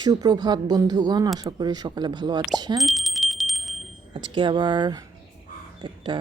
সুপ্রভাত, বন্ধুগণ, আশা করি সকালে ভালো আছেন। আজকে আবার একটা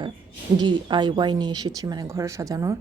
ডিআইওয়াই নিয়ে এসেছি মানে ঘরে সাজানোর।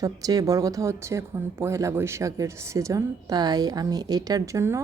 সবচেয়ে বড় কথা হচ্ছে এখন পয়লা বৈশাখের সিজন তাই আমি এটার জন্য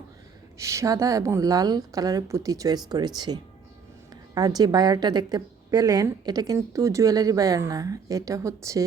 সাদা এবং লাল কালারের পুঁতি চয়েস করেছি। আর যে বায়ারটা দেখতে পেলেন, এটা কিন্তু জুয়েলারি বায়ার না, এটা হচ্ছে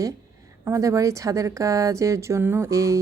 আমাদের বাড়ির ছাদের কাজের জন্য এই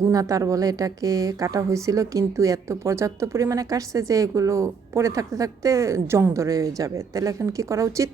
গুনা তার বলে এটাকে কাটা হয়েছিল, কিন্তু এত পর্যাপ্ত পরিমাণে কাটছে যে এগুলো পরে থাকতে থাকতে জং ধরে হয়ে যাবে। তাহলে এখন কী করা উচিত?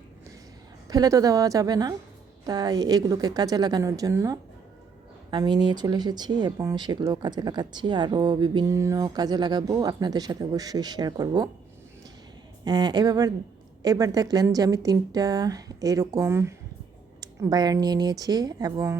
ফেলে তো দেওয়া যাবে না, তাই এগুলোকে কাজে লাগানোর জন্য আমি নিয়ে চলে এসেছি এবং সেগুলো কাজে লাগাচ্ছি। আরও বিভিন্ন কাজে লাগাবো, আপনাদের সাথে অবশ্যই শেয়ার করব। এবার এবার দেখলেন যে আমি তিনটা এরকম বায়ার নিয়ে নিয়েছি এবং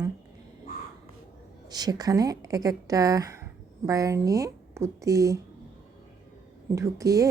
সেখানে এক একটা বায়ার নিয়ে পুঁতি ঢুকিয়ে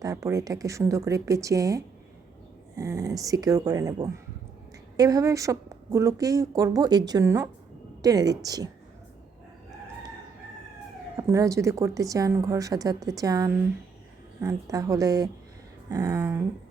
তারপরে এটাকে সুন্দর করে পেঁচিয়ে সিকিউর করে নেব। এভাবে সবগুলোকেই করব, এর জন্য টেনে দিচ্ছি। আপনারা যদি করতে চান, ঘর সাজাতে চান তাহলে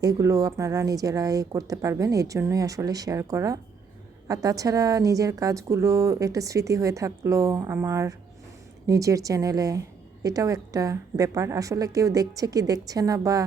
এগুলো আপনারা নিজেরাই করতে পারবেন। এর জন্যই আসলে শেয়ার করা আর তাছাড়া নিজের কাজগুলো একটা স্মৃতি হয়ে থাকল আমার নিজের চ্যানেলে। এটাও একটা ব্যাপার। আসলে কেউ দেখছে কি দেখছে না বা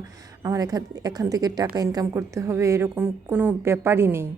আমার এখান এখান থেকে টাকা ইনকাম করতে হবে এরকম কোনো ব্যাপারই নেই।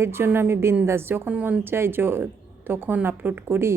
এর জন্য আমি বিন্দাস। যখন মন চাই তখন আপলোড করি।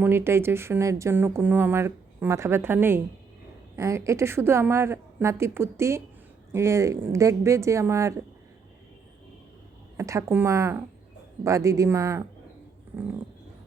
মনিটাইজেশনের জন্য কোনো আমার মাথা ব্যথা নেই। এটা শুধু আমার নাতিপুতি দেখবে যে আমার ঠাকুমা বা দিদিমা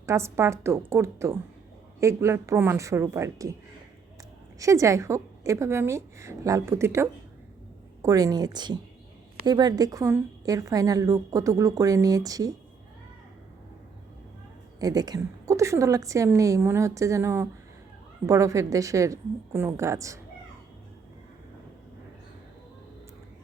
কাজ পারতো, করতো, এগুলোর প্রমাণস্বরূপ আর কি। সে যাই হোক, এভাবে আমি লাল পুঁতিটাও করে নিয়েছি। এবার দেখুন, এর ফাইনাল লুক কতগুলো করে নিয়েছি। এ দেখেন, কত সুন্দর লাগছে এমনি, মনে হচ্ছে যেন বরফের দেশের কোনো গাছ।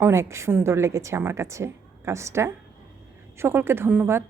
অনেক সুন্দর লেগেছে আমার কাছে কাজটা। সকলকে ধন্যবাদ।